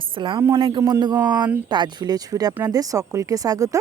আসসালামু আলাইকুম বন্ধুগণ তাজ ভিলেজ ফুডে আপনাদের সকলকে স্বাগত।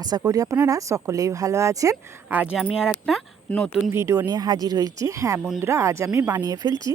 আশা করি আপনারা সকলেই ভালো আছেন। আজ আমি আর একটা নতুন ভিডিও নিয়ে হাজির হয়েছি। হ্যাঁ বন্ধুরা, আজ আমি বানিয়ে ফেলছি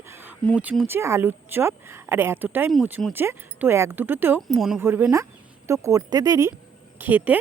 মুচমুচে আলুর চপ। আর এতটাই মুচমুচে তো এক দুটোতেও মন ভরবে না। তো করতে দেরি, খেতে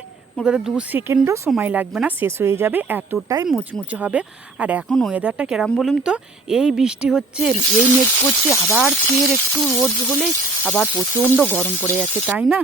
কথা দু সেকেন্ডও সময় লাগবে না, শেষ হয়ে যাবে, এতটাই মুচমুচে হবে। আর এখন ওয়েদারটা কেরাম বলুন তো? এই বৃষ্টি হচ্ছে, এই মেঘ করছে, আবার ফের একটু রোদ হলেই আবার প্রচণ্ড গরম পড়ে যাচ্ছে, তাই না?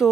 তো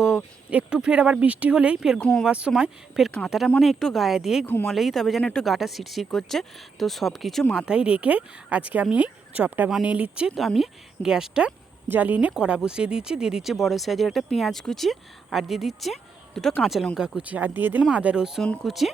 একটু ফের আবার বৃষ্টি হলেই ফের ঘুমোবার সময়, ফের কাঁথাটা মানে একটু গায়ে দিয়েই ঘুমালেই তবে যেন একটু গাটা শিরশির করছে। তো সব কিছু মাথায় রেখে আজকে আমি এই চপটা বানিয়ে নিচ্ছি। তো আমি গ্যাসটা জ্বালিয়ে নিয়ে কড়া বসিয়ে দিচ্ছি দিয়ে দিচ্ছি বড়ো সাইজের একটা পেঁয়াজ কুচি, আর দিয়ে দিচ্ছি দুটো কাঁচা লঙ্কা কুচি। আর দিয়ে দিলাম আদা রসুন কুচি।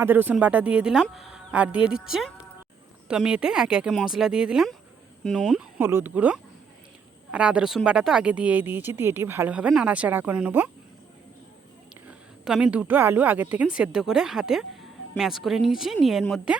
আদা রসুন বাটা দিয়ে দিলাম। আর দিয়ে দিচ্ছে তো আমি এতে একে একে মশলা দিয়ে দিলাম, নুন, হলুদ গুঁড়ো। আর আদা রসুন বাটা তো আগে দিয়েই দিয়েছি, দিয়ে এটি ভালোভাবে নাড়াচাড়া করে নেব। তো আমি দুটো আলু আগের থেকে সেদ্ধ করে হাতে ম্যাশ করে নিয়েছি, নিয়ে এর মধ্যে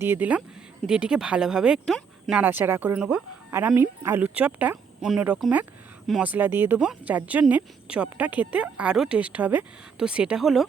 দিয়ে দিলাম। দিয়ে এটিকে ভালোভাবে একটু নাড়াচাড়া করে নেব। আর আমি আলুর চপটা অন্যরকম এক মশলা দিয়ে দেবো। যার জন্যে চপটা খেতে আরও টেস্ট হবে। তো সেটা হলো,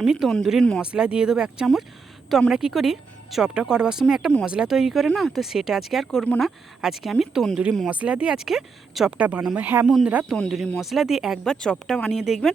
আমি তন্দুরির মশলা দিয়ে দেবো এক চামচ। তো আমরা কি করি, চপটা করবার সময় একটা মশলা তৈরি করে না, তো সেটা আজকে আর করব না। আজকে আমি তন্দুরি মশলা দিয়ে আজকে চপটা বানাবো। হ্যাঁ বন্ধুরা, তন্দুরি মশলা দিয়ে একবার চপটা বানিয়ে দেখবেন,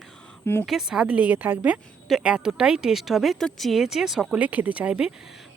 মুখে স্বাদ লেগে থাকবে। তো এতটাই টেস্ট হবে, তো চেয়ে চেয়ে সকলে খেতে চাইবে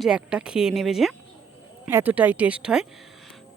যে একটা খেয়ে নেবে যে এতটাই টেস্ট হয়।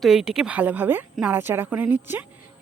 তো এইটিকে ভালোভাবে নাড়াচাড়া করে নিচ্ছে,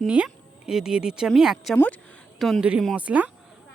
নিয়ে এই দিয়ে দিচ্ছি আমি এক চামচ তন্দুরি মশলা।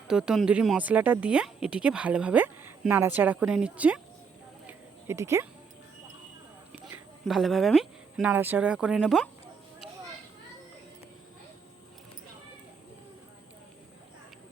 তো তন্দুরি মশলাটা দিয়ে এটিকে ভালোভাবে নাড়াচাড়া করে নিচ্ছি। এটিকে ভালোভাবে আমি নাড়াচাড়া করে নেব।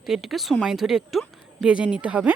তো এটিকে সময় ধরে একটু ভেজে নিতে হবে।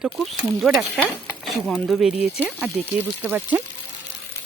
তো খুব সুন্দর একটা সুগন্ধ বেরিয়েছে, আর দেখেই বুঝতে পারছেন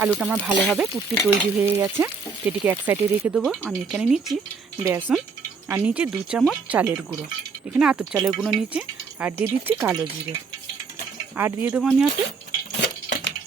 আলুটা আমার ভালোভাবে পুটটি তৈরি হয়ে গেছে। সেটিকে এক সাইডে রেখে দেবো আমি এখানে নিচ্ছি বেসন, আর নিচে দু চামচ চালের গুঁড়ো। এখানে আতর চালের গুঁড়ো নিচে আর দিয়ে দিচ্ছি কালো জিরে। আর দিয়ে দেবো আমি হাতে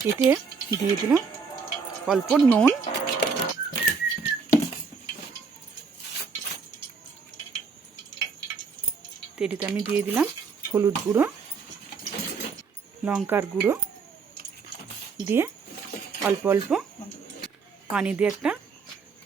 এতে দিয়ে দিলাম অল্প নুন। এটিতে আমি দিয়ে দিলাম হলুদ গুঁড়ো, লঙ্কার গুঁড়ো। দিয়ে অল্প অল্প। পানি দিয়ে একটা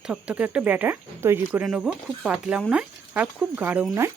থকথকে একটা ব্যাটার তৈরি করে নেব। খুব পাতলাও নয় আর খুব গাঢ়ও নয়।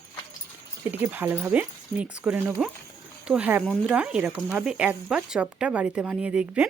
এটিকে ভালোভাবে মিক্স করে নেব। তো হ্যাঁ বন্ধুরা, এরকমভাবে একবার চপটা বাড়িতে বানিয়ে দেখবেন।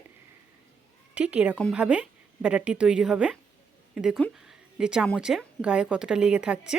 ঠিক এরকমভাবে ব্যাটারটি তৈরি হবে। দেখুন যে চামচের গায়ে কতটা লেগে থাকছে।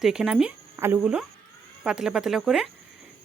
তো এখানে আমি আলুগুলো পাতলা পাতলা করে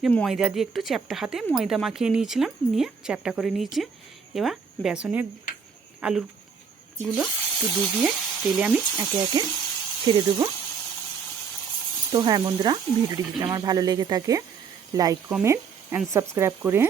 যে ময়দা দিয়ে একটু চ্যাপটা হাতে ময়দা মাখিয়ে নিয়েছিলাম, নিয়ে চ্যাপটা করে নিয়েছি। এবার বেসনের আলুরগুলো একটু ডুবিয়ে তেলে আমি একে একে ছেড়ে দেবো। তো হ্যাঁ বন্ধুরা, ভিডিওটি যদি আমার ভালো লেগে থাকে, লাইক, কমেন্ট অ্যান্ড সাবস্ক্রাইব করে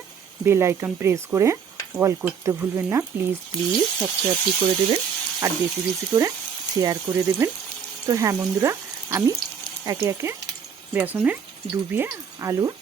বেল আইকন প্রেস করে অল করতে ভুলবেন না। প্লিজ প্লিজ সাবস্ক্রাইবটি করে দেবেন আর বেশি বেশি করে শেয়ার করে দেবেন। তো হ্যাঁ বন্ধুরা, আমি একে একে বেসনে ডুবিয়ে আলুর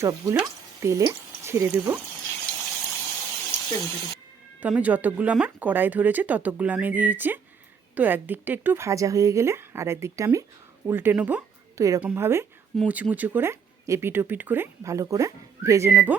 চপগুলো তেলে ছেড়ে দেবো। তো আমি যতগুলো আমার কড়াই ধরেছে, ততগুলো আমি দিয়েছি। তো একদিকটা একটু ভাজা হয়ে গেলে আর একদিকটা আমি উল্টে নেব। তো এরকমভাবে মুচমুচু করে এপিট ওপিট করে, ভালো করে ভেজে নেব।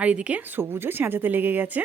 আর এদিকে সবুজও ছেঁচাতে লেগে গেছে।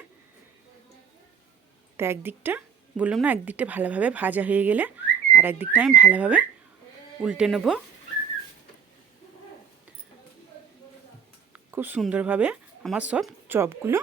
তো একদিকটা, বললাম না, একদিকটা ভালোভাবে ভাজা হয়ে গেলে আর একদিকটা আমি ভালোভাবে উল্টে নেব। খুব সুন্দরভাবে আমার সব চপগুলো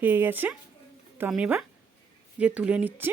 হয়ে গেছে। তো আমি এবার যে তুলে নিচ্ছি,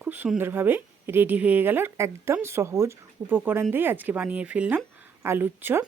খুব সুন্দরভাবে রেডি হয়ে গেল। একদম সহজ উপকরণ দিয়ে আজকে বানিয়ে ফেললাম আলুর চপ।